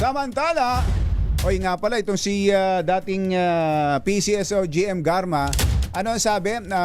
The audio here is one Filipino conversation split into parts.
Samantala, oy nga pala itong si ah, dating ah, PCSO GM Garma, ano ang sabi? na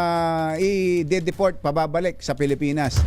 i-deport pababalik sa Pilipinas.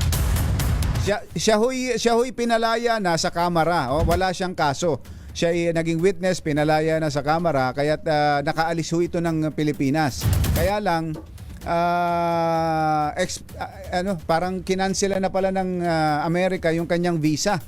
Siya, siya, huy, siya huy pinalaya na sa kamera. Oh, wala siyang kaso. Siya ay naging witness, pinalaya na sa kamera, kaya nakaalis ho ito ng Pilipinas. Kaya lang, ah, ex- ah, ano, parang kinansela na pala ng ah, Amerika yung kanyang visa.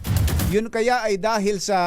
Yun kaya ay dahil sa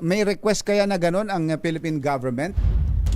may request kaya na ganon ang uh, Philippine government?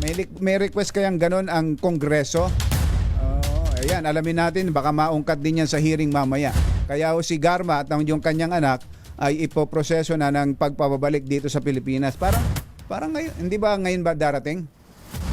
May may request kayang ganon ang Kongreso? Oh, ayan, alamin natin baka maungkat din yan sa hearing mamaya. Kaya ho si Garma at ang yung kanyang anak ay ipoproseso na ng pagpapabalik dito sa Pilipinas. Parang parang ngayon, hindi ba ngayon ba darating?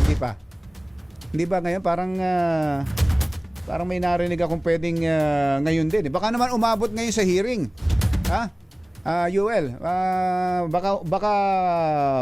Hindi pa. Hindi ba ngayon parang ah, parang may narinig akong pwedeng ah, ngayon din. Baka naman umabot ngayon sa hearing. Ha? Ah, Yuel, ah, baka baka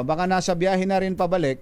baka nasa biyahe na rin pabalik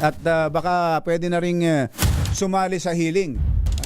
at ah, baka pwede na ring ah, sumali sa hearing,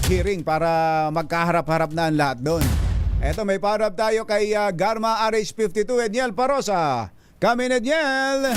hearing para magkaharap-harap na ang lahat doon. Eto, may parap tayo kay ah, Garma RH52 Edniel Parosa. Kami Edniel!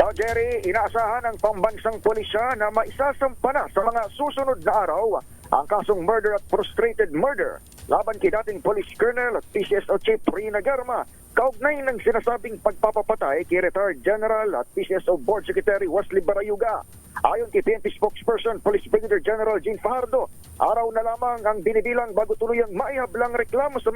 Now, Jerry, inaasahan ng pambansang pulisya na maisasampa na sa mga susunod na araw ang kasong murder at frustrated murder laban kay dating Police Colonel at PCSO Chief Rina Garma kaugnay ng sinasabing pagpapapatay kay retired General at PCSO Board Secretary Wesley Barayuga. Ayon kay PNP spokesperson Police Brigadier General Jean Fajardo, araw na lamang ang binibilang bago tuluyang maihablang reklamo sa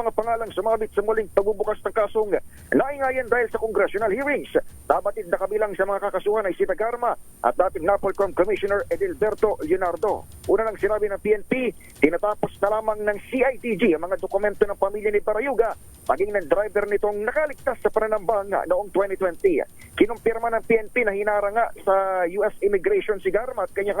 mga pangalang sumabit sa muling pagbubukas ng kasong naingayan dahil sa congressional hearings. Dabatid na kabilang sa mga kakasuhan ay si Tagarma at dating NAPOLCOM Commissioner Edilberto Leonardo. Una lang sinabi ng PNP, tinatapos na lamang ng CITG ang mga dokumento ng pamilya ni Parayuga maging ng driver nitong nakaligtas sa pananambang noong 2020. Kinumpirma ng PNP na hinara nga sa US Immigration si Garma at kanyang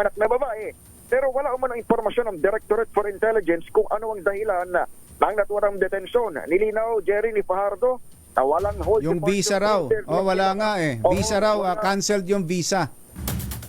anak na babae. Pero wala umano impormasyon ng Directorate for Intelligence kung ano ang dahilan ng naturang detensyon. Nilinaw Jerry ni Fajardo na walang hold Yung visa raw. Oh, wala nga eh. Oo, Visa raw, ah, wala. canceled yung visa.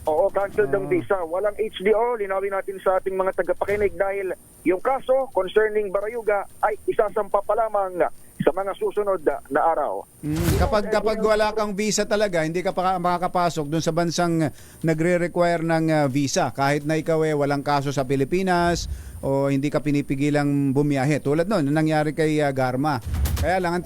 Oo, canceled ang Ah. visa. Walang HDO. Linawin natin sa ating mga tagapakinig dahil yung kaso concerning Barayuga ay isasampa pa lamang sa mga susunod na, na araw. Mm, kapag kapag wala kang visa talaga, hindi ka pa makakapasok doon sa bansang nagre-require ng ah, visa kahit na ikaw eh walang kaso sa Pilipinas o hindi ka pinipigilang bumiyahe. Tulad noon, nangyari kay ah, Garma. Kaya lang ang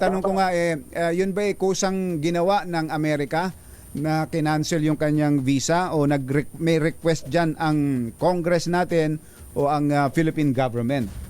tanong ko nga eh ah, yun ba eh kusang ginawa ng Amerika na kinancel yung kanyang visa o nag may request diyan ang Congress natin o ang ah, Philippine government.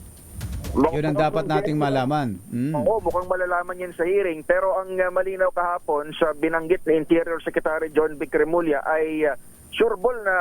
Yun ang dapat nating malaman. Mm. Oo, mukhang malalaman yan sa hearing. Pero ang uh, malinaw kahapon sa binanggit ni Interior Secretary John Vic Remulla ay uh, sureball na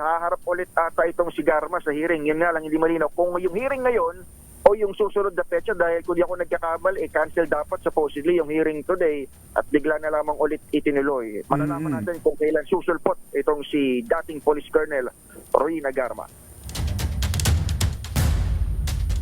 haharap ulit ata itong si Garma sa hearing. Yun nga lang hindi malinaw. Kung yung hearing ngayon o yung susunod na petsa dahil kung di ako nagkakabal, eh cancel dapat supposedly yung hearing today at bigla na lamang ulit itinuloy. Malalaman Mm. natin kung kailan susulpot itong si dating Police Colonel Rina Garma.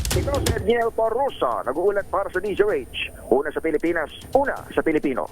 Ito si Edniel Parrosa, nag-uulat para sa DZRH. Una sa Pilipinas, una sa Pilipino.